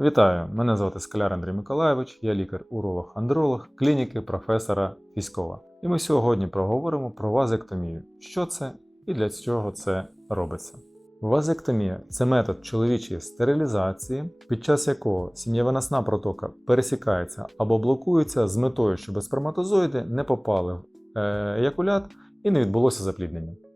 Вітаю! Мене звати Скаляр Андрій Миколаєвич, я лікар-уролог-андролог клініки професора Фіськова. І ми сьогодні проговоримо про вазектомію. Що це і для чого це робиться. Вазектомія це метод чоловічої стерилізації, під час якого сім'євиносна протока пересікається або блокується з метою, щоб сперматозоїди не попали в е, еякулят і не відбулося запліднення.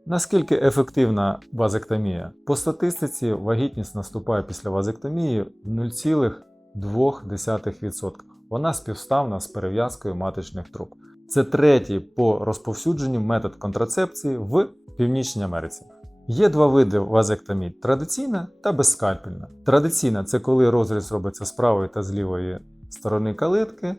Наскільки ефективна вазектомія? По статистиці вагітність наступає після вазектомії в 0,2%. Вона співставна з перев'язкою маточних труб. Це третій по розповсюдженню метод контрацепції в Північній Америці. Є два види вазектомії: традиційна та безскальпельна. Традиційна це коли розріз робиться з правої та з лівої сторони калитки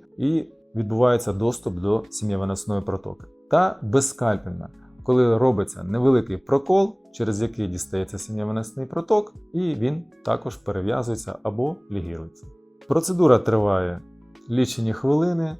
і відбувається доступ до сім'євиносної протоки. Та безскальпельна коли робиться невеликий прокол, через який дістається сім'євиносний проток, і він також перев'язується або лігірується. Процедура триває лічені хвилини,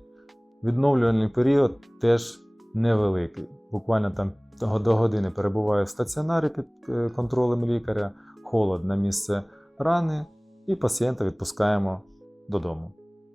відновлювальний період теж невеликий. Буквально там до години перебуває в стаціонарі під е, контролем лікаря, холод на місце рани, і пацієнта відпускаємо додому.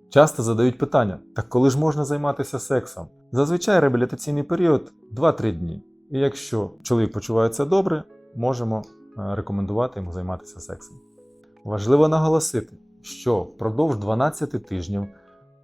Часто задають питання: так коли ж можна займатися сексом? Зазвичай реабілітаційний період 2-3 дні. І якщо чоловік почувається добре, можемо е, рекомендувати йому займатися сексом. Важливо наголосити, що впродовж 12 тижнів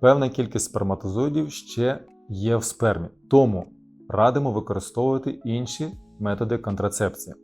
певна кількість сперматозоїдів ще є в спермі, тому радимо використовувати інші методи контрацепції.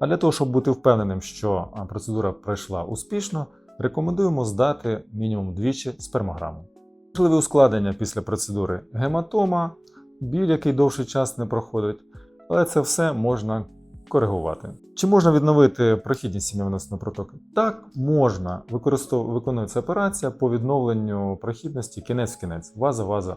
А для того, щоб бути впевненим, що процедура пройшла успішно, рекомендуємо здати мінімум двічі спермограму. Можливі ускладнення після процедури гематома, біль, який довший час не проходить, але це все можна коригувати. Чи можна відновити прохідність сім'євиносної протоки? Так, можна. Використов... Виконується операція по відновленню прохідності кінець в кінець, ваза-ваза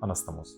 анастомоз.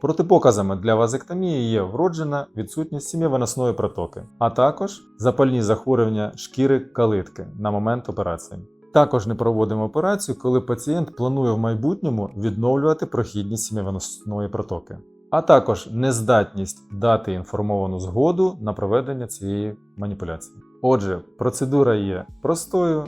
Протипоказами для вазектомії є вроджена відсутність сім'євиносної протоки, а також запальні захворювання шкіри калитки на момент операції. Також не проводимо операцію, коли пацієнт планує в майбутньому відновлювати прохідність сім'євиносної протоки, а також нездатність дати інформовану згоду на проведення цієї маніпуляції. Отже, процедура є простою,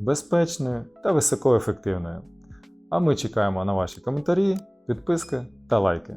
безпечною та високоефективною. А ми чекаємо на ваші коментарі, підписки та лайки.